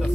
Das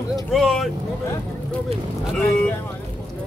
right, left,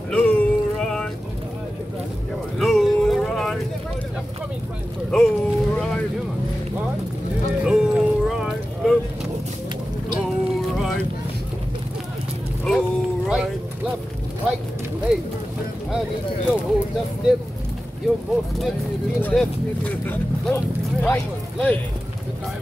low right, low right, low right, low right, left, low right, low right. left, right, hey. I need to go hold dip. You both me left. Left, right, left.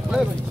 Left.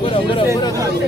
look up in the eye,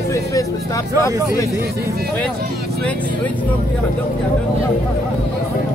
get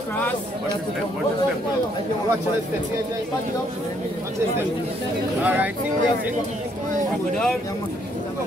some of the time for that, them up there.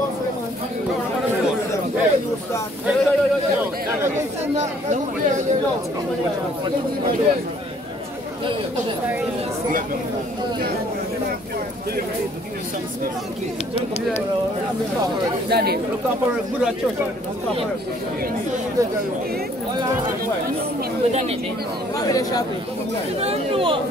The one that's left for the next time.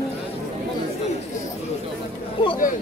Look at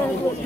go.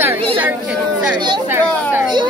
Sorry, sorry, Kenny. Sorry, sorry, sorry.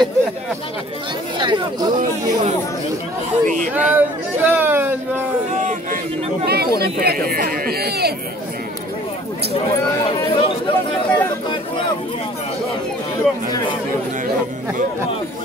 Sorry.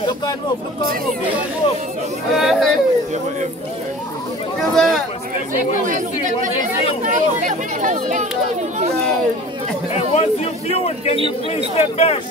Look at move, look at move, look at move. And once you view it, can you please step back?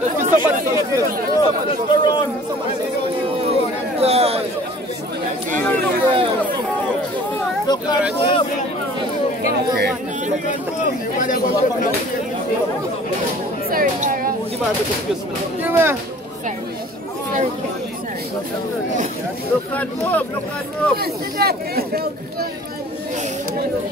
Let's give somebody some space. Somebody go around. Look at move. Sorry, Tara. Give her a bit of space. Give her. Sorry. Look and move, look and move.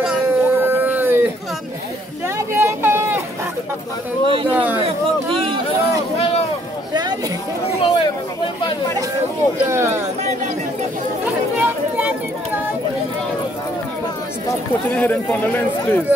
Oh, Stop putting your head in front of the lens, please.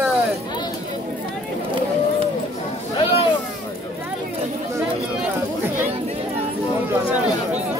Daddy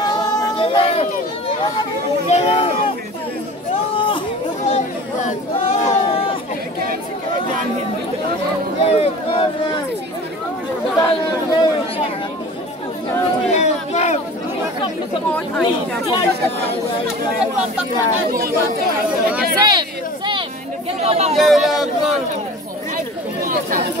last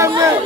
Come here.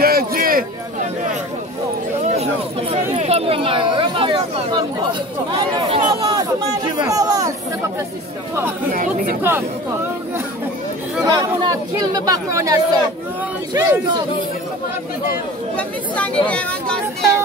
Yes, kill me sir. Got there. I got there.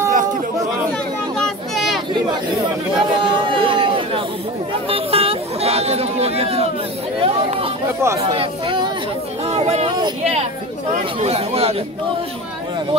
Yeah. Hold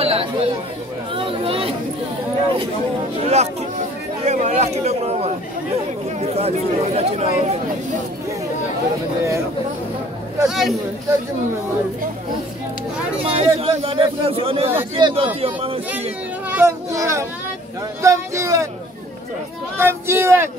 on. Lucky.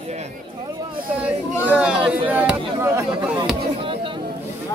Yeah,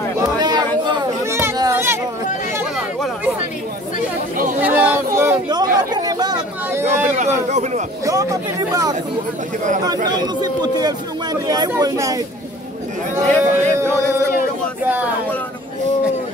man, lucky them now, man. Because you know that you know. Come to it. Come to it. Come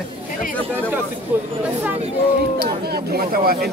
to see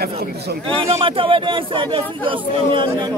from they. No matter what, they say, this is just them.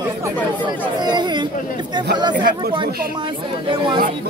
If they follow everyone say they want to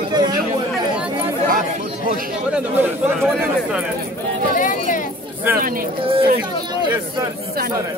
Sunny. Yes, Sunny.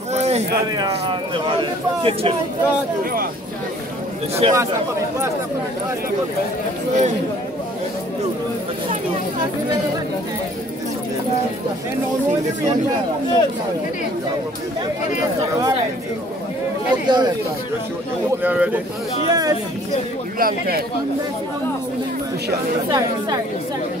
Sorry, sorry, sorry.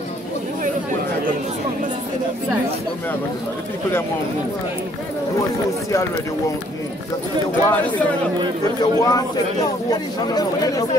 The people that won't move. Those who see already won't move. Just If they want if they want it, no, no, no, no, no,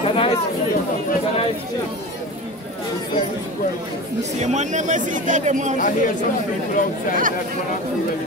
Can I speak? Can I speak? You see, man never see that them on. I hear some people outside that want to really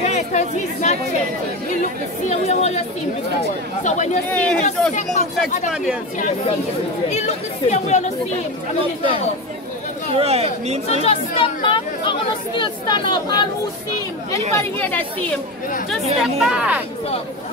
Yeah, because he's not changing. He look the same way how you see him before. So when you see him, he just just step move next so other man people there. can see him. He look the same way you see him. I mean. Right, me So just step back and gonna still stand up and who see him. Anybody here that see him, just step back.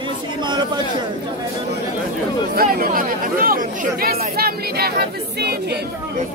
You see him all up at church. Look, there's family that haven't seen him. And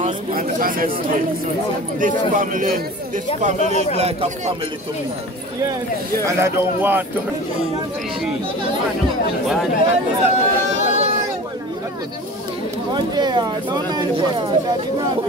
honestly, this family, this family is like a family to me. And I don't want to. One day, uh, don't mind the prayer. That is not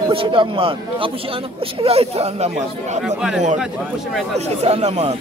Push it man. Push it. Push it right the man. I'm not more. Push it man.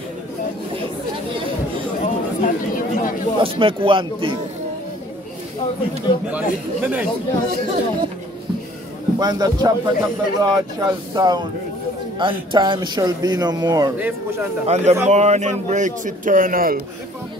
Make one thing. When the trumpet of the Lord shall sound, and time shall be no more, and the morning breaks eternal,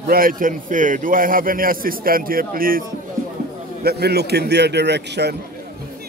bright and fair. Do I have any assistant here, please? Let me look in their direction.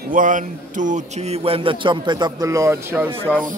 One, two, three, when the trumpet of the Lord shall sound.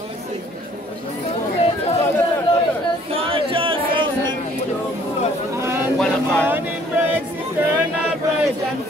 When morning breaks, eternal and the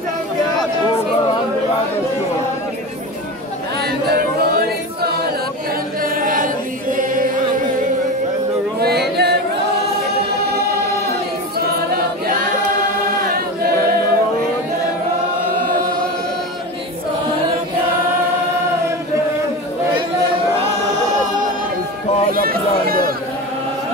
shall gather.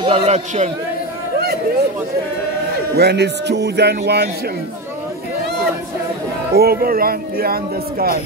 Resurrection, when his chosen ones overrun the sky,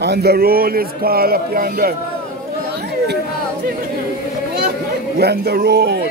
and the roll is called up yonder. When the roll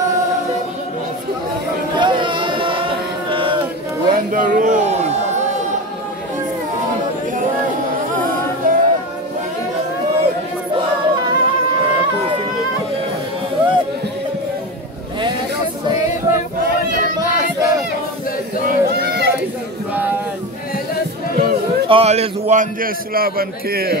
all is wondrous love and care.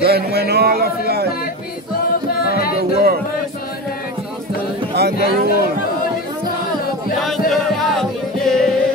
Then when all of life and the world and the rule,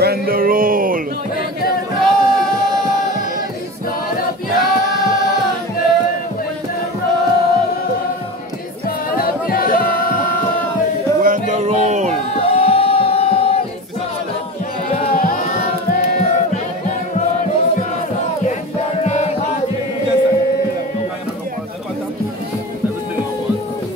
when the rule,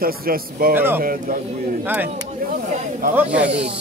let us just bow Hello. our heads as we Aye. acknowledge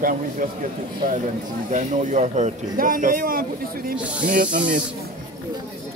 Can we just get it silent, please? I know you are hurting. but Dano, just- you want to put this with him? Miss, no, miss.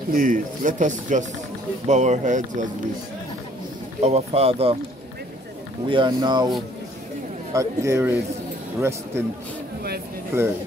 Please, let us just bow our heads as we. Our Father, we are now at Gary's resting place.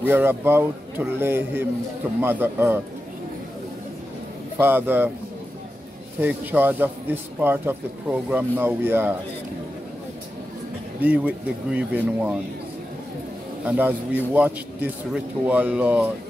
We are about to lay him to Mother Earth. Father, take charge of this part of the program now, we ask. You. Be with the grieving ones. And as we watch this ritual, Lord,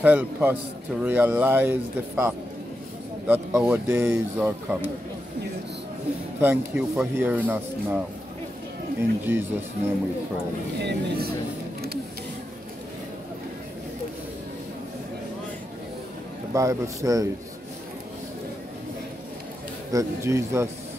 help us to realize the fact that our days are coming. Thank you for hearing us now. In Jesus' name we pray. Amen. The Bible says that Jesus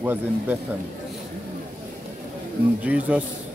was in Bethany. And Jesus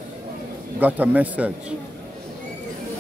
got a message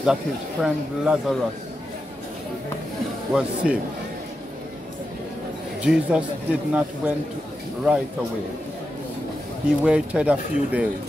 that his friend Lazarus was sick. Jesus did not went right away. He waited a few days.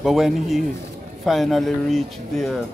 But when he finally reached there,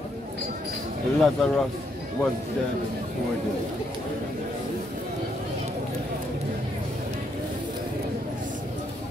Lazarus was dead four days.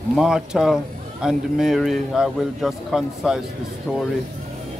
Martha and Mary, I will just concise the story.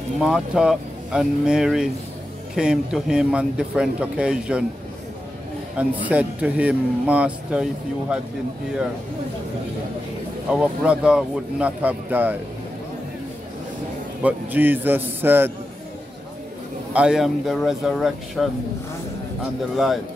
Martha and Mary came to him on different occasions and said to him, Master, if you had been here, our brother would not have died. But Jesus said, I am the resurrection and the life.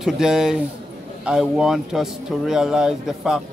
Today, I want us to realize the fact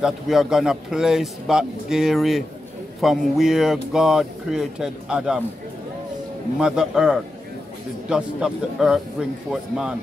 that we are going to place back Gary from where God created Adam, Mother Earth. The dust of the earth bring forth man.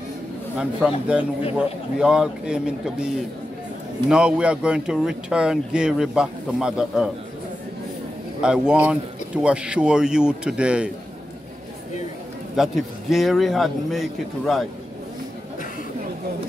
And from then we, were, we all came into being. Now we are going to return Gary back to Mother Earth. I want to assure you today that if Gary had make it right,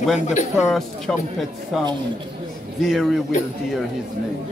when the first trumpet sound, Gary will hear his name.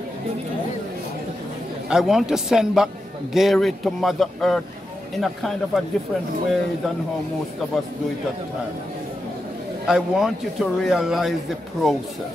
I want to send back Gary to Mother Earth in a kind of a different way than how most of us do it at times. I want you to realize the process.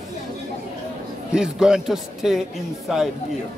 He's going to stay inside here.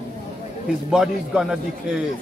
His body is going to decay.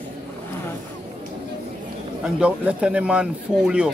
And don't let any man fool you.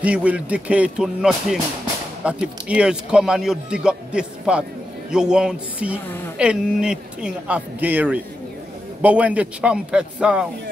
He will decay to nothing. That if ears come and you dig up this spot, you won't see anything of Gary. But when the trumpet sounds,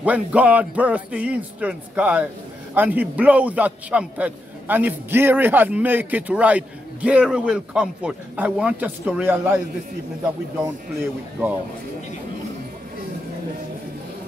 when God bursts the eastern sky and he blows that trumpet, and if Gary had make it right, Gary will come forth. I want us to realize this evening that we don't play with God.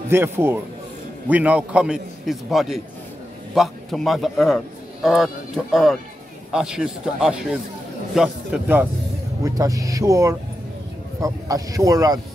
Therefore, we now commit his body back to Mother Earth, earth to earth, ashes to ashes, dust to dust, with a sure assurance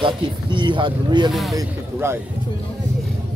that if he had really made it right,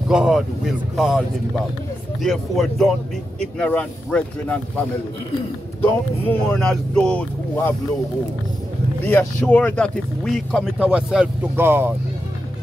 God will call him back. Therefore, don't be ignorant, brethren and family. don't mourn as those who have no hope. Be assured that if we commit ourselves to God,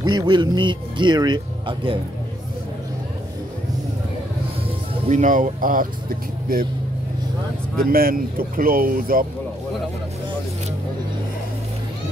we will meet Gary again. We now ask the, the, the men to close up.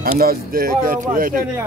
And as they get ready,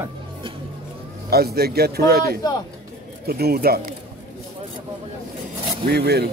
as they get ready to do that, we will.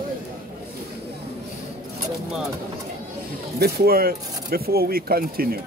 Before, before we continue,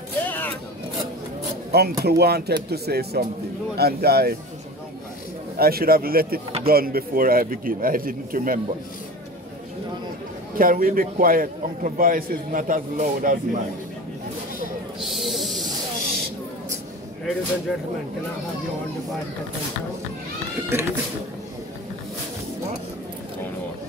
Uncle wanted to say something, and I, I should have let it done before I begin. I didn't remember. Can we be quiet? Uncle voice is not as loud as mine. Ladies and gentlemen, can I have your undivided attention?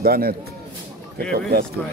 Daniel, pick Here up is that. my.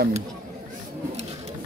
Um,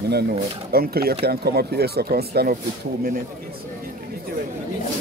I don't know. Uncle, you can come up here so I can stand up for two minutes.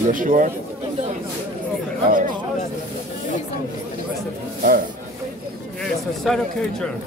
You sure? Yes, a sad occasion.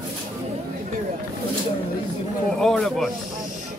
for all of us.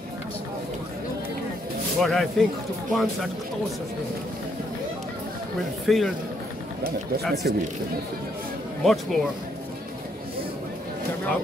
But I think the ones that closest will feel make much more. Uh,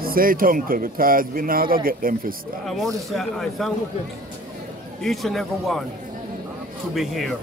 Say it, uncle, because we now go get them for start. I want to say I thank each and every one to be here.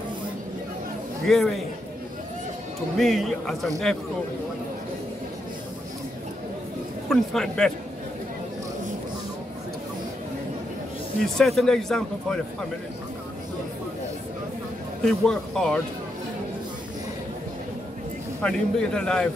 Gary, to me as a nephew, couldn't find better. He set an example for the family. He worked hard and he made a life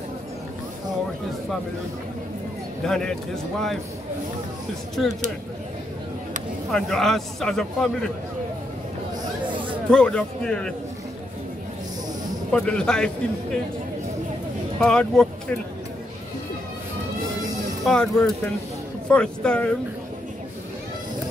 for his family, Danette, his wife, his children, and us as a family. Proud of Gary for the life he made. Hard working. Hard working. First time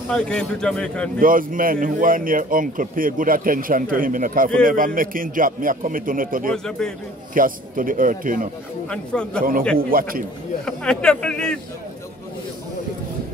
I came to Jamaica Those men who are near uncle pay good attention to him in the car. For never making job, me I come to know to a the baby. cast to the earth, you know. And from So know who day, watching. I never leave.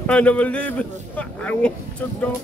I never leave. I want to know.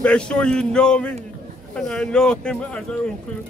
Make sure you know me. And I know him as an uncle.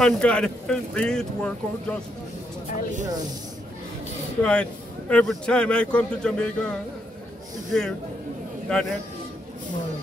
And God help me it work out just right. Every time I come to Jamaica, again, that it,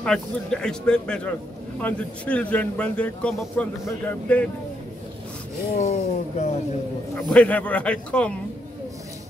I couldn't expect better. And the children, when they come up from the mother baby, Oh, God. whenever I come,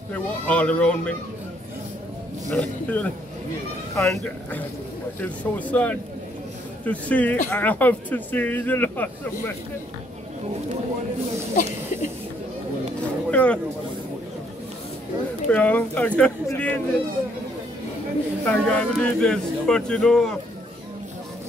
they were all around me. And it's so sad to see, I have to see the last of my yeah. yeah, I can't believe this. I can't believe this, but you know,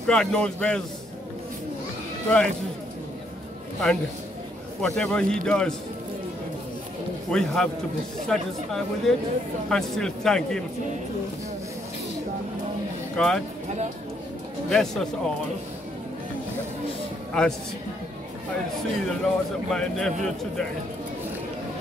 God knows best. Right? And whatever He does, we have to be satisfied with it and still thank Him. God, bless us all as I see the loss of my nephew today.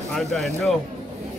And I know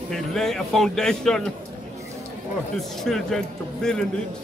He laid a foundation for His children to build in it.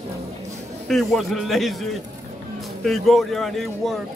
He wasn't lazy. He go there and he work.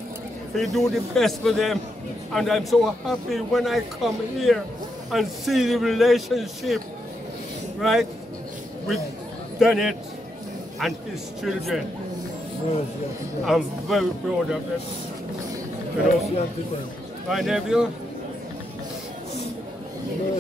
He do the best for them. And I'm so happy when I come here and see the relationship, right, with Danette and his children. I'm very proud of them. You know, my nephew,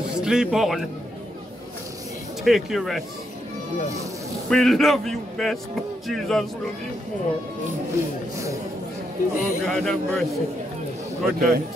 sleep on. Take your rest. We love you best, but Jesus loves you more. Oh God have mercy. Good night.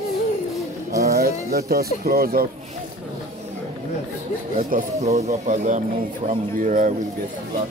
All right, let us close up. Let us close up as I move from where I will get stuck.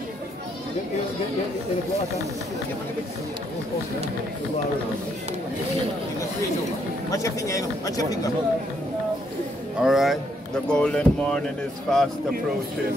All right, the golden morning is fast approaching.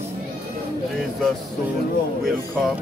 Jesus soon will come.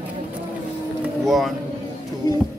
One, two,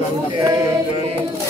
faithful and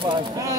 that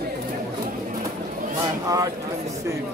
My heart can sing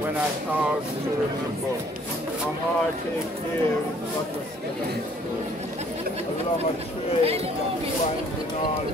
when I pause to remember. My heart takes care but a step. Along a trail that winds in all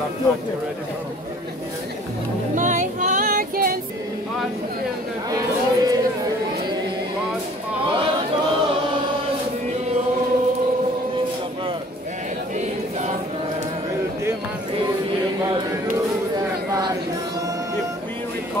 Black Cat, you ready for? My heart can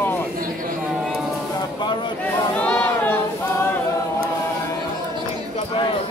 recall the about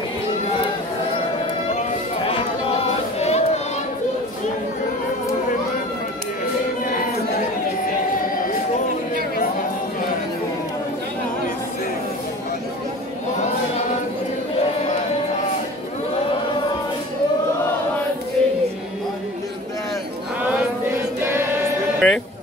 Pray.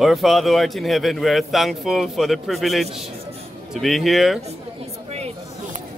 Our Father who art in heaven, we are thankful for the privilege to be here.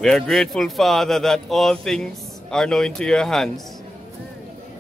We are grateful, Father, that all things are now into your hands.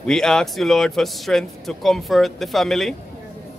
We ask you, Lord, for strength to comfort the family.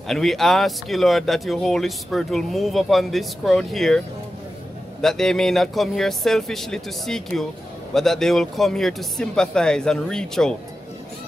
And we ask you, Lord, that your Holy Spirit will move upon this crowd here, that they may not come here selfishly to seek you, but that they will come here to sympathize and reach out.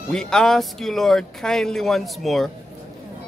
We ask you, Lord, kindly once more,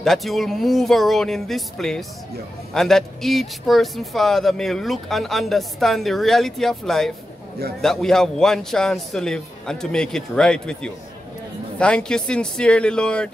that you will move around in this place Yeah. and that each person, Father, may look and understand the reality of life Yeah. that we have one chance to live and to make it right with you. Thank you sincerely, Lord,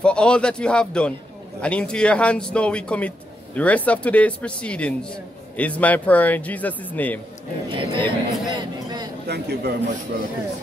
for all that you have done. And into your hands now we commit the rest of today's proceedings. Is my prayer in Jesus' name. Amen. Thank you very much, Brother Chris.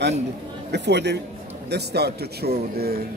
And before they, they start to throw the,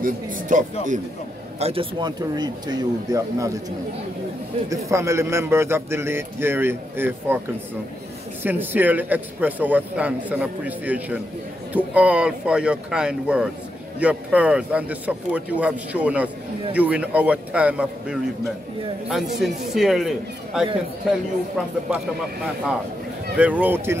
the stuff in, I just want to read to you the acknowledgement. The family members of the late Gaury A. Farquharson sincerely express our thanks and appreciation to all for your kind words, your prayers, and the support you have shown us during our time of bereavement. And sincerely, I can tell you from the bottom of my heart, they wrote in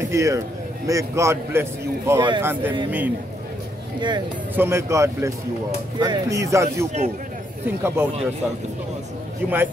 here, may God bless you all, and they mean it. Yes. So may God bless you all. Yes. And please, as you go, think about yourself. You might,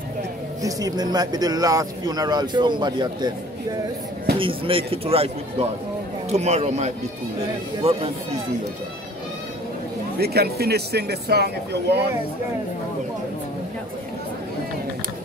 this evening might be the last funeral somebody attends. Yes. Please make it right with God. Oh, Tomorrow might be too late. Workman, please do your job. We can finish sing the song if you want.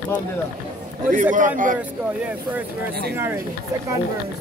How oh, the We were second verse go? Yeah, first verse, sing already. Second verse.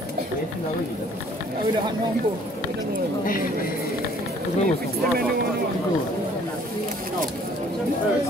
I would have no book.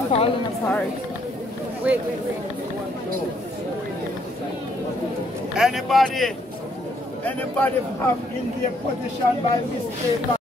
Falling apart. Wait, wait, wait. Anybody, anybody have in their position by mistake